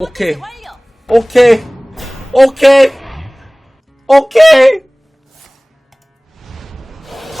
오케이. 오케이. 오케이. 오케이.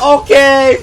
오케이.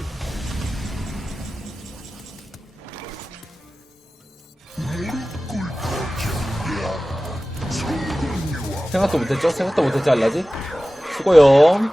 생각도 못했죠? 생각도 못했죠, 알라지? 수고요.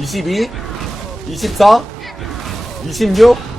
이십이, 이십사, 이십육,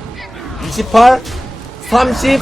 28, 30,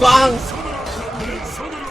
꽝!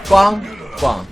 꽝, 꽝.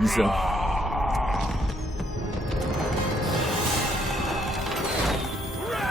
2승.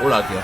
올라갈게요.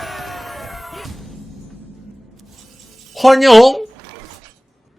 헌영!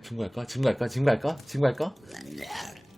지금 갈까? 지금 갈까? 지금 갈까? 지금 갈까?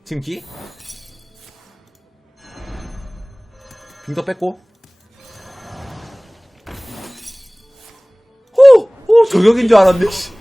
지금 기? 빙더 뺐고. 호! 호! 저격인 줄 알았네, 씨.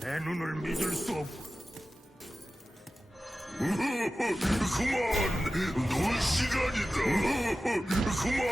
내 눈을 믿을 수 없고 그만 놀 시간이다 그만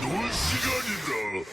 놀 시간이다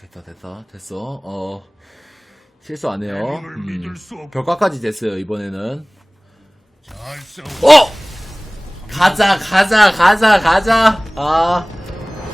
됐다, 됐다, 됐어. 어, 실수 안 해요. 음, 벽화까지 됐어요, 이번에는. 잘 싸워 어! 가자, 가자, 가자, 가자. 아,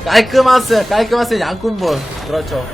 깔끔하스, 깔끔하스 양꾼분. 그렇죠.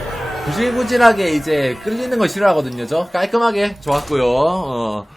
구질구질하게 이제 끌리는 거 싫어하거든요, 저. 깔끔하게 좋았고요. 어.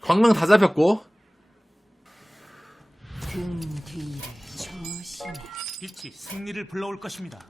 광명 다 잡혔고. 등 뒤를 조심해. 빛이 승리를 불러올 것입니다.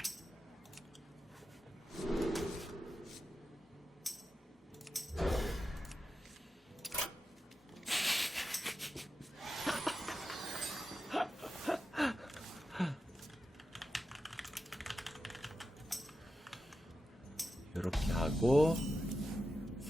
이렇게 하고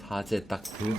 사제 딱 그,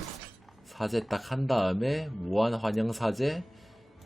사제 딱 한 다음에 무한 환영 사제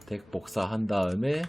덱 복사 한 다음에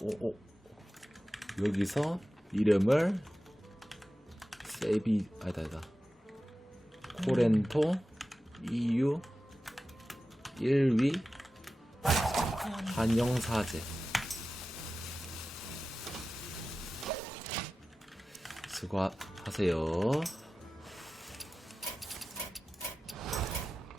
오오. 여기서 이름을 세비 아니다 아니다. 코렌토 EU 1위 환영 사제. 수고 하세요.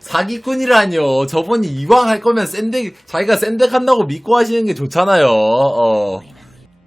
사기꾼이라뇨. 저분이 이왕 할 거면 샌덱, 자기가 샌덱 한다고 믿고 하시는 게 좋잖아요. 어.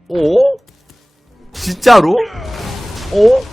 오? 진짜로? 오?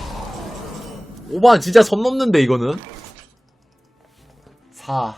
오만 진짜 선 넘는데, 이거는? 4,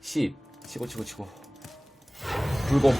10. 치고, 치고, 치고. 불공.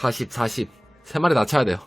40, 40. 세 마리 낮춰야 돼요.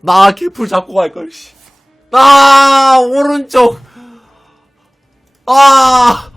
나 개풀 잡고 갈걸, 씨. 아, 오른쪽. 아,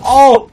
어,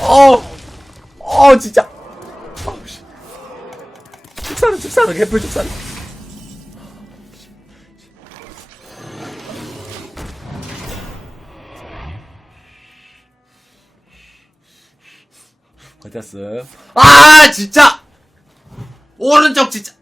어, 어, 진짜. 아우, 씨. 축사는, 축사는, 개풀 축사는. 어디였어? 아, 진짜! 오른쪽 진짜!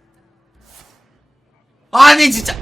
아니, 진짜!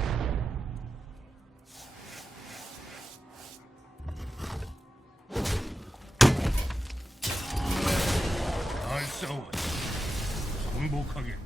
정복하게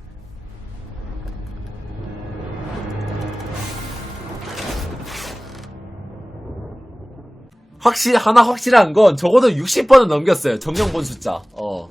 확실, 하나 확실한 건 적어도 60번은 넘겼어요. 정령본 숫자. 어.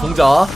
종자.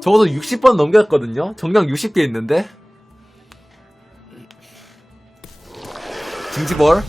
적어도 60번 넘겼거든요. 정령 60개 있는데. 징지벌.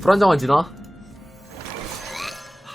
불안정한 진화.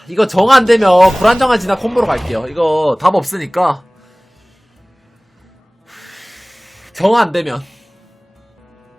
이거 정 안 되면 불안정한 진화 콤보로 갈게요. 이거 답 없으니까. 정 안 되면.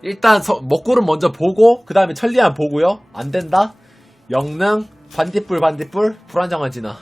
일단 서- 먹구름 먼저 보고 그 다음에 천리안 보고요. 안 된다? 영능 반딧불 반딧불 불안정한 진화.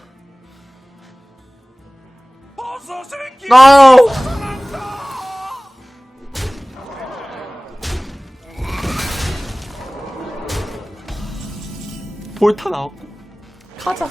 노 볼타 나왔고. 가자. 가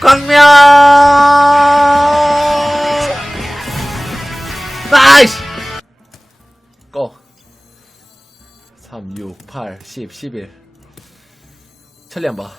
광명! 3, 6, 8, 10, 11. 천리 한 봐.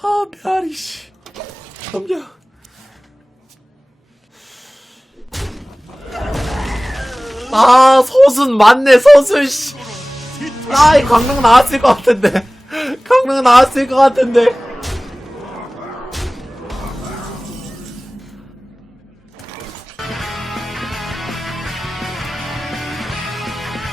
아, 별이, 씨. 넘겨. 아, 서순, 맞네, 서순, 씨. 아이, 광명 나왔을 것 같은데. 광명 나왔을 것 같은데.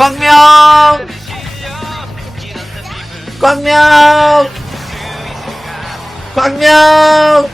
광명! 광명! 광명!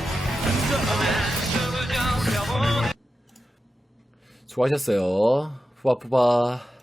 수고하셨어요. 푸바푸바.